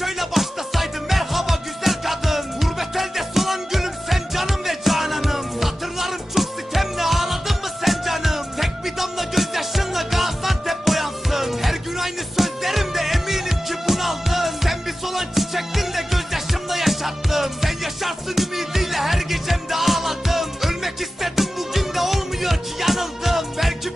şöyle başlasaydı merhaba güzel kadın. Gurbet elde solan gülüm sen canım ve cananım. Satırlarım çok sitemle ağladın mı sen canım? Tek bir damla gözyaşınla Gaziantep boyansın. Her gün aynı sözlerimde eminim ki bunaldın. Sen bir solan çiçektin de göz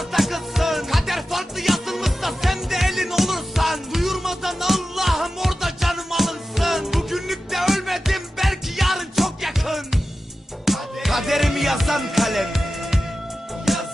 nazar takılsın. Kader farklı yazılmışsa sen de elin olursan. Duyurmadan Allah'ım orada canım alınsın. Bugünlük de ölmedim belki yarın çok yakın. Kaderimi yazan kalem.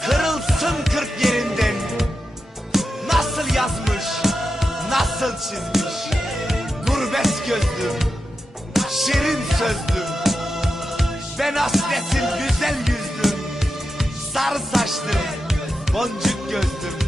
Kırılsın kırk yerinden. Nasıl yazmış Nasıl çizmiş? Gurbet gözlüm Şirin sözlüm. Ben asletim güzel yüzlüm. Boncuk gözlüm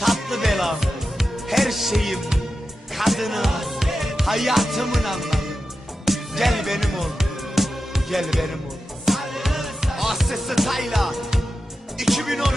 Tatlı belam Her şeyim Kadınım Hayatımın anlamı. Gel benim ol Gel benim ol Asesi Tayla 2013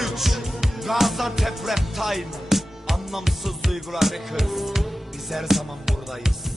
Gaziantep Rap Time. Anlamsız duygular Records Biz her zaman buradayız